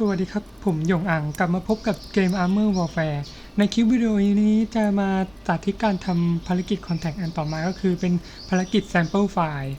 สวัสดีครับ ผมหยงอ่างกลับมาพบกับเกม Armor Warfare ในคลิปวิดีโอนี้จะมาสาธิตการทำภารกิจ Contact อันต่อมาก็คือเป็นภารกิจ Sample File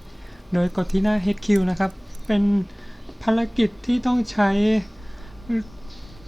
โดยกดที่หน้า HQ นะครับ เป็นภารกิจที่ต้องใช้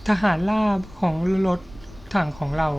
ทหารราบของรถถังของเรา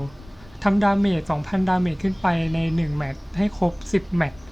ทำดาเมจ 2,000 ดาเมจขึ้นไปใน 1 แมตช์ให้ครบ 10 แมตช์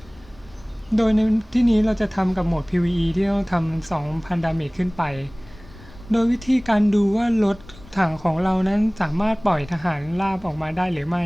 โดยในที่นี้เราจะทำกับโหมด PVE ที่ต้องทำ2,000 ดาเมจขึ้นไป โดยวิธีการดูว่ารถถังของเรานั้นสามารถปล่อยทหารราบออกมาได้หรือไม่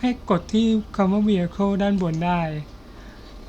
ให้กดที่คำว่า vehicle ด้านบนได้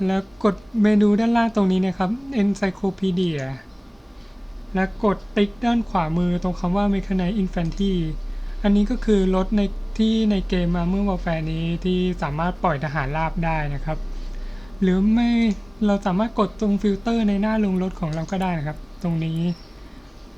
แล้วกดเมนูด้านล่างตรงนี้นะครับ encyclopedia และกดติ๊กด้านขวามือตรงคำว่า mechanized infantry อันนี้ก็คือรถในที่ในเกม Armor Warfare นี้ที่สามารถปล่อยทหารราบได้นะครับ หรือไม่เราสามารถกดตรงฟิลเตอร์ในหน้าลงรถของเราก็ได้นะครับ ตรงนี้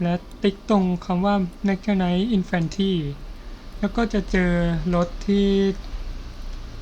และติ๊กตรงคำว่า Mechanized Infantry แล้วก็จะเจอรถที่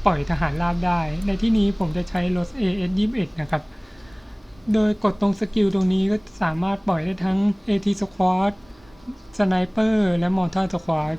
ปล่อยทหารราบได้ ในที่นี้ผมจะใช้รถ AS21 นะครับ โดยกดตรงสกิลตรงนี้ก็สามารถปล่อยได้ทั้ง AT Squad Sniper และ Mortar Squad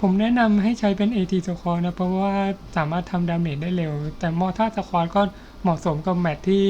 ผมแนะนำให้ใช้เป็น AT Squad นะ เพราะว่าสามารถทำดาเมจได้เร็ว แต่ Mortar Squad ก็เหมาะสมกับแมตที่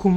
คุ้ม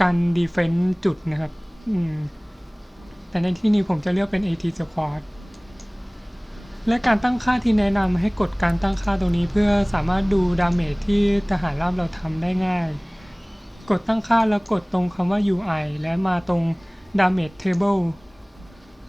กันดีเฟนต์จุดนะครับ อืม แต่ในที่นี้ผมจะเลือกเป็น AT Squad และการตั้งค่าที่แนะนำให้กดการตั้งค่าตรงนี้เพื่อสามารถดูดาเมจที่ทหารราบเราทำได้ง่าย กดตั้งค่าแล้วกดตรงคำว่า UI และมาตรง Damage Table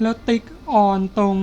แล้วติ๊ก on ตรง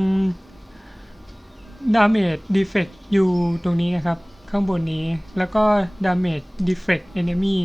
Damage Defect อยู่ตรงนี้นะครับ ข้างบนนี้ แล้วก็ Damage Defect Enemy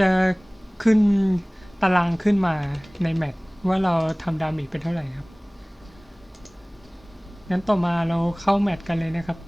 จะขึ้นตารางขึ้นมาในแมตช์ ว่าเราทำดาเมจเป็นเท่าไหร่ครับ งั้นต่อมาเราเข้าแมตช์กันเลยนะครับ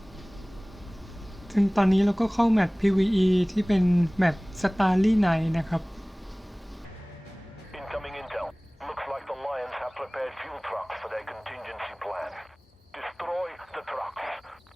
ซึ่งตอนนี้เราก็เข้าแมตช์ PVE ที่เป็นแมตช์ Starry Night นะครับ Incoming intel. Looks like the Lions have prepared fuel trucks for their contingency plan. Destroy the trucks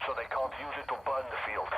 so they can't use it to burn the fields.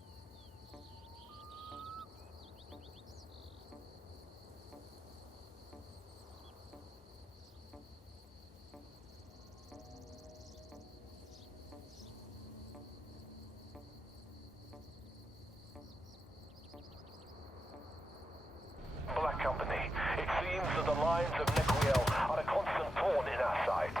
'Black Company. It seems that the lines of Nequiel are a constant thorn in our sides.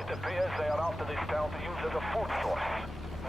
It appears they are after this town to use as a food source.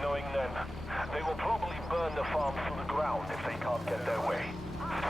Knowing them, they will probably burn the farms to the ground if they can't get their way.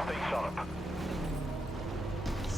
Stay sharp.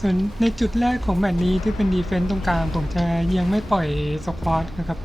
ส่วนในจุดแรกของแมตช์นี้ที่เป็นดีเฟนต์ตรงกลาง ผมจะยังไม่ปล่อยสควอตนะครับ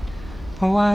เพราะว่า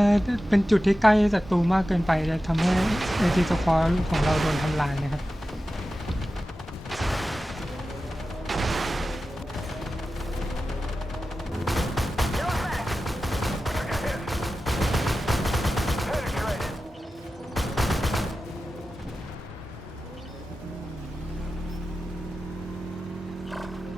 เป็นจุดที่ใกล้ศัตรูมากเกินไปจะทำให้เอทีสควอตของเราโดนทำลายนะครับ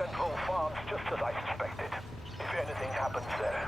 central farms just as I suspected. If anything happens there,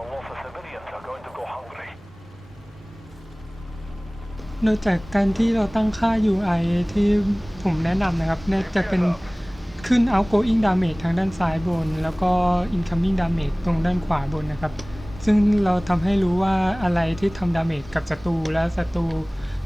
a lot of civilians are going to go hungry. โดยจากการที่เราตั้งค่า UI ที่ผมแนะนำนะครับเนี่ยจะเป็นขึ้น outgoing damage ทางด้านซ้ายบน แล้วก็ incoming damage ตรงด้านขวาบนนะครับ ซึ่งเราทำให้รู้ว่าอะไรที่ทำ damage กับศัตรูและศัตรู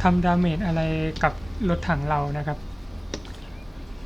ทำ damage อะไรกับรถถังเรานะครับ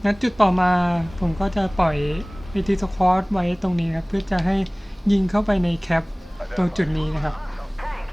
งั้นจุดต่อมาผมก็จะปล่อย AT Squad ไว้ตรงนี้ครับ เพื่อจะให้ยิงเข้าไปในแคปตรงจุดนี้นะครับ Tank.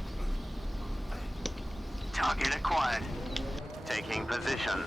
Target acquired. Taking position.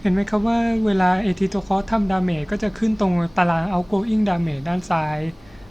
เห็นไหมครับว่าเวลา AT ตัวคอทำดาเมจก็จะขึ้นตรงตาราง outgoing damage ด้านซ้าย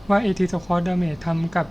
ว่า AT ตัวคอดาเมจทำกับ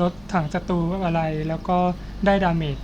รถถังศัตรูอะไร แล้วก็ ได้ดาเมจ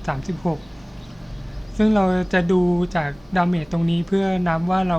36 ซึ่งเราจะดูจากดาเมจตรงนี้เพื่อนับว่าเรา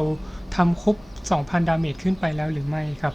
ทำครบ 2,000 ดาเมจขึ้นไปแล้วหรือไม่ครับ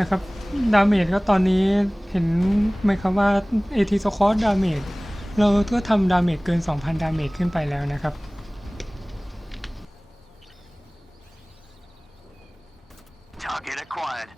นะครับ ดาเมจก็ตอนนี้เห็นไหมครับว่า AT s q u a d ดาเมจเราก็ทำดาเมจเกิน 2,000 ดาเมจขึ้นไปแล้วนะครับ Target acquired.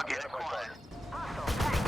Target acquired. Hostile tank.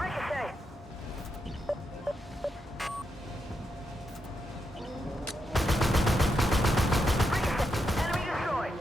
Ricochet. Ricochet. Enemy destroyed.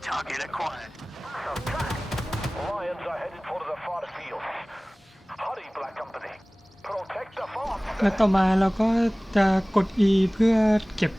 Target acquired. Lions are headed for the far fields. Hurry, Black Company. Protect the farm. และต่อมาเราก็จะกด E เพื่อเก็บ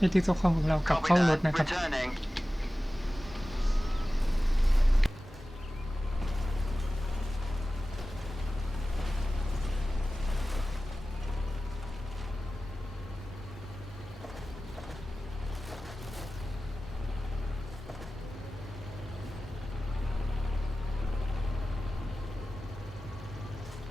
AT s q u a d ของเรากลับเข้ารถนะครับ Returning.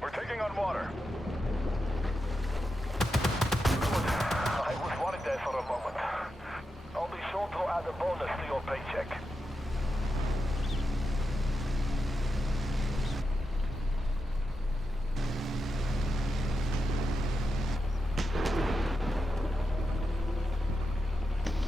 We're taking on water. Good. I was worried there for a moment. I'll be sure to add a bonus to your paycheck.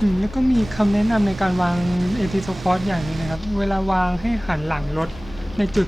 อืมแล้วก็มีคำแนะนำในการวาง AT s q u a d อย่างหนี้นะครับ เวลาวางให้หันหลังรถในจุด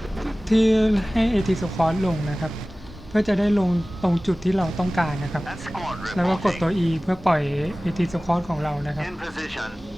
ที่ให้ AT s q u a d ลงนะครับ เพื่อจะได้ลงตรงจุดที่เราต้องการนะครับ That squad แล้วก็กดตัว reporting. E เพื่อปล่อย AT s q u a d ของเรานะครับ In position.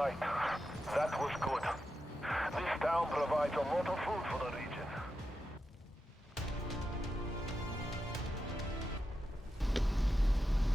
Right. That was good. This town provides a lot of food for the region.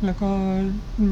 แล้วก็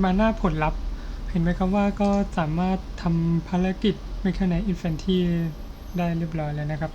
มาหน้าผลลัพธ์ เห็นไหมครับว่าก็สามารถทำภารกิจไม่แค่ในอินฟ a นทีได้เรียบร้อยแล้วนะครับ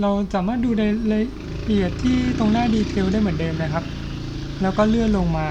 เราสามารถดูในรายละเอียดที่ตรงหน้าดีเทลได้เหมือนเดิมนะครับ แล้วก็เลื่อนลงมา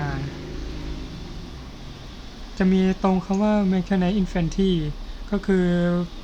จะมีตรงคำว่า m e c h a n i z e Infantry ก็คือ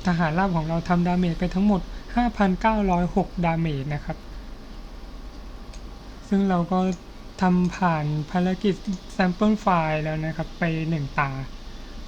ทหารราบของเราทำดาเมจไปทั้งหมด 5,906 ดาเมจนะครับ ซึ่งเราก็ทำผ่านภารกิจ sample file แล้วนะครับไป 1 ตา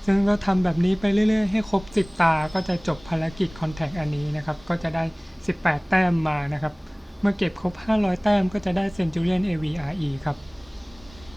ซึ่งเราทำแบบนี้ไปเรื่อยๆ ให้ครบ 10 ตา ก็จะจบภารกิจ contact อันนี้นะครับ ก็จะได้ 18 แต้มมานะครับ เมื่อเก็บครบ 500 แต้มก็จะได้ Centurion AVRE ครับ